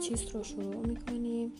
چیست رو شروع می‌کنیم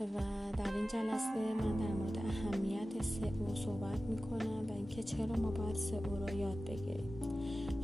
و در این جلسه من در مورد اهمیت سئو صحبت می‌کنم و اینکه چرا ما باید سئو رو یاد بگیریم.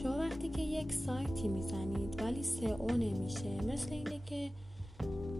شما وقتی که یک سایتی می‌زنید ولی سئو نمیشه مثل اینه که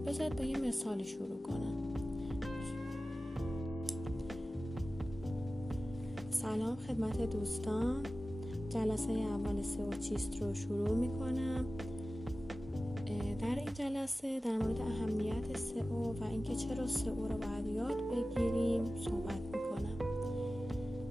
بذارید با یه مثال شروع کنم. سلام خدمت دوستان. جلسه اول سئو چیست رو شروع می‌کنم. جلسه در مورد اهمیت سئو و اینکه چرا سئو رو باید یاد بگیریم صحبت می‌کنم.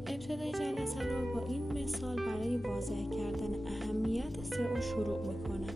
ابتدای جلسه رو با این مثال برای واضح کردن اهمیت سئو شروع می‌کنم.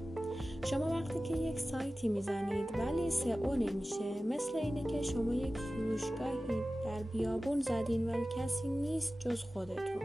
شما وقتی که یک سایتی می‌زنید ولی سئو نمیشه مثل اینه که شما یک فروشگاهی در بیابون زدین ولی کسی نیست جز خودتون.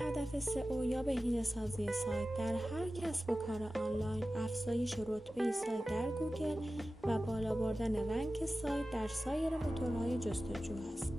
هدف سئو یا بهینه سازی سایت در هر کسب و کار آنلاین افزایش رتبه سایت در گوگل و بالا بردن rank سایت در سایر موتورهای جستجو است.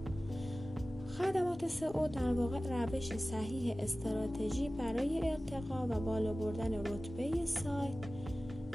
خدمات سئو در واقع روش صحیح استراتژی برای ارتقا و بالا بردن رتبه سایت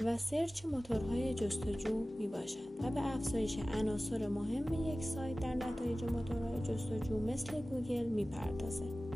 و search موتورهای جستجو می باشد و به افزایش عناصر مهم یک سایت در نتایج موتورهای جستجو مثل گوگل می پردازد.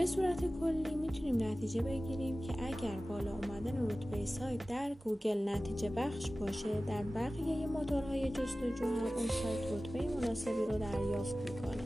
به صورت کلی می‌تونیم نتیجه بگیریم که اگر بالا اومدن رتبه سایت در گوگل نتیجه بخش باشه در بقیه موتورهای جستجو هم اون سایت رتبه مناسبی رو دریافت می‌کنه.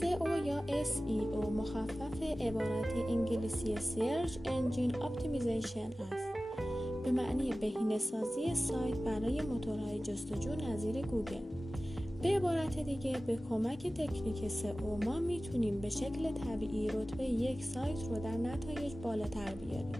SEO یا SEO مخفف عبارت انگلیسی Search Engine Optimization است. به معنی بهینه سازی سایت برای موتورهای جستجو نظیر گوگل. به عبارت دیگه به کمک تکنیک سئو ما می‌تونیم به شکل طبیعی رتبه یک سایت رو در نتایج بالاتر بیاریم.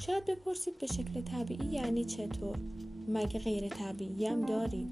شاید بپرسید به شکل طبیعی یعنی چطور؟ مگه غیر طبیعی هم داریم؟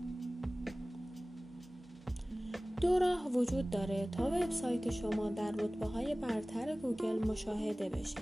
دو راه وجود داره تا وبسایت شما در رتبه های برتر گوگل مشاهده بشه.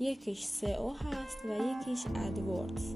یکیش سئو هست و یکیش AdWords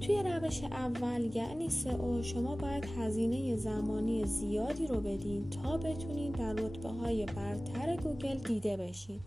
توی روش اول یعنی سئو شما باید هزینه زمانی زیادی رو بدین تا بتونید در رتبه های برتر گوگل دیده بشید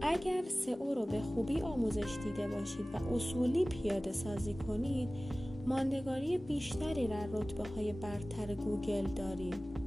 اگر سئو رو به خوبی آموزش دیده باشید و اصولی پیاده سازی کنید ماندگاری بیشتری در رتبه های برتر گوگل دارید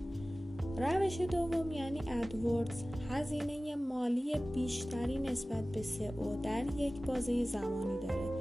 روش دوم یعنی AdWords هزینه مالی بیشتری نسبت به سئو در یک بازه زمانی داره.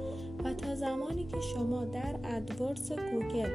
و تا زمانی که شما در AdWords گوگل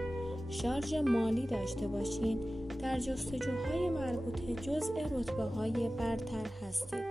شارژ مالی داشته باشین در جستجوهای مربوطه جزء رتبه های برتر هستید.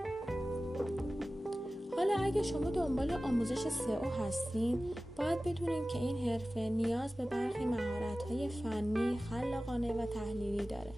حالا اگه شما دنبال آموزش سئو هستین باید بدونیم که این حرفه نیاز به برخی مهارت های فنی خلاقانه و تحلیلی داره.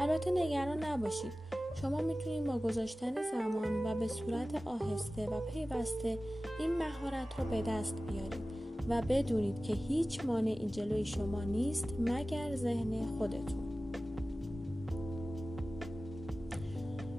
البته نگران نباشید. شما می‌تونید با گذاشتن زمان و به صورت آهسته و پیوسته این مهارت رو به دست بیارید و بدونید که هیچ مانعی جلوی شما نیست مگر ذهن خودتون.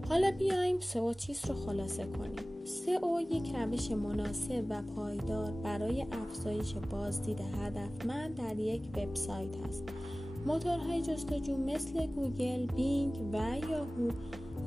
حالا بیایم سئو چیز رو خلاصه کنیم. سئو یک روش مناسب و پایدار برای افزایش بازدید هدفمند در یک وبسایت است. موتورهای جستجو مثل گوگل، بینگ و یاهو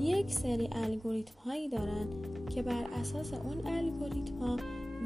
یک سری الگوریتم هایی دارند که بر اساس اون الگوریتم ها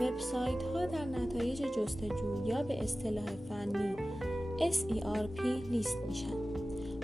وبسایت ها در نتایج جستجو یا به اصطلاح فنی SERP لیست میشن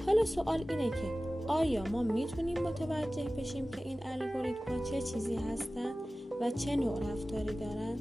حالا سوال اینه که آیا ما می‌تونیم متوجه بشیم که این الگوریتم ها چه چیزی هستند و چه نوع رفتاری دارند؟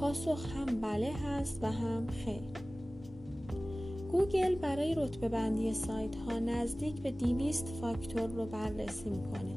پاسخ هم بله هست و هم خیر گوگل برای رتبه بندی سایت ها نزدیک به 200 فاکتور رو بررسی می‌کنه.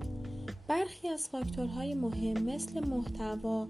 برخی از فاکتورهای مهم مثل محتوا،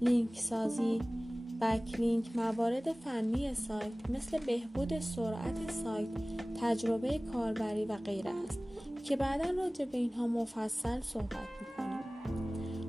لینک سازی، بکلینک، موارد فنی سایت مثل بهبود سرعت سایت، تجربه کاربری و غیره است که بعدا راجع به اینها مفصل صحبت می‌کنیم.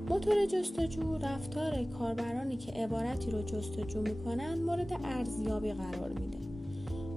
موتور جستجو رفتار کاربرانی که عبارتی رو جستجو می‌کنن مورد ارزیابی قرار میده.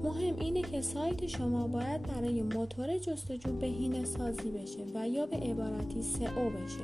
مهم اینه که سایت شما باید برای موتور جستجو بهینه سازی بشه و یا به عبارتی سئو بشه.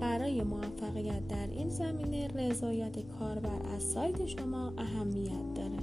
برای موفقیت در این زمینه رضایت کاربر از سایت شما اهمیت داره.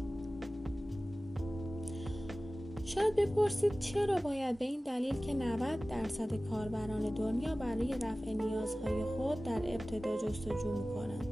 شاید بپرسید چرا باید به این دلیل که 90 درصد کاربران دنیا برای رفع نیازهای خود در ابتدا جستجو می‌کنند؟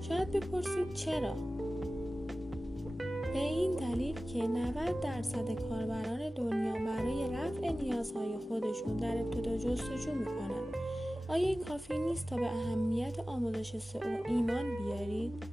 شاید بپرسید چرا؟ به این دلیل که 90 درصد کاربران دنیا برای رفع نیازهای خودشون در ابتدا جستجو می‌کنن آیا کافی نیست تا به اهمیت آموزش سئو ایمان بیارید؟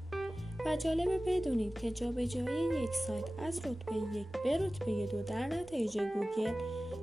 و جالبه بدونید که جابجایی یک سایت از رتبه یک به رتبه دو در نتایج گوگل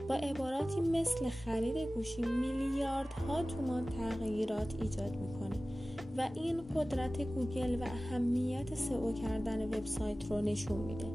با عباراتی مثل خرید گوشی میلیاردها تومان تغییرات ایجاد می‌کنه. و این قدرت گوگل و اهمیت سئو کردن وبسایت رو نشون میده.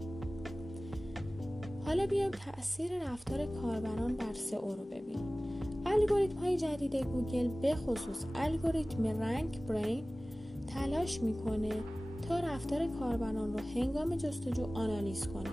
حالا بیایم تاثیر رفتار کاربران بر سئو رو ببینیم. الگوریتم های جدید گوگل به خصوص الگوریتم RankBrain تلاش می‌کنه تا رفتار کاربران رو هنگام جستجو آنالیز کنه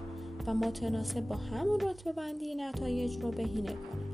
و متناسب با همون رتبه بندی نتایج رو بهینه کنه.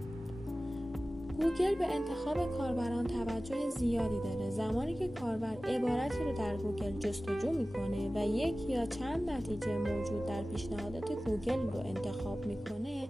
گوگل به انتخاب کاربران توجه زیادی داره. زمانی که کاربر عبارتی رو در گوگل جستجو می‌کنه و یک یا چند نتیجه موجود در پیشنهادات گوگل رو انتخاب می‌کنه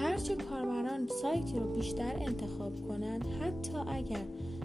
هرچه کاربران سایتی رو بیشتر انتخاب کنند حتی اگر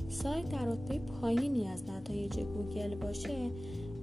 سایت در رتبه پایینی از نتایج گوگل باشه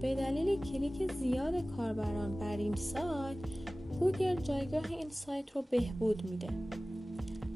به دلیل کلیک زیاد کاربران بر این سایت گوگل جایگاه این سایت رو بهبود میده.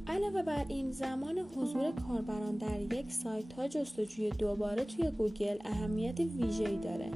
علاوه بر این زمان حضور کاربران در یک سایت تا جستجوی دوباره توی گوگل اهمیت ویژه‌ای داره.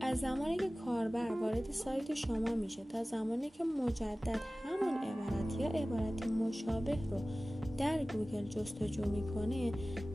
از زمانی که کاربر وارد سایت شما میشه تا زمانی که مجدد همون عبارت یا عبارتی مشابه رو در گوگل جستجو می‌کنه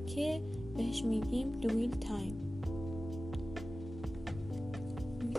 که بهش میگیم dwell time.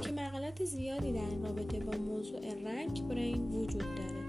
که مقالات زیادی در رابطه با موضوع RankBrain وجود داره.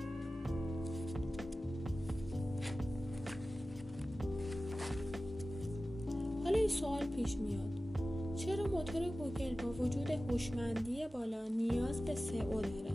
حالا این سوال پیش میاد. چرا موتور گوگل با وجود هوشمندی بالا نیاز به سئو داره؟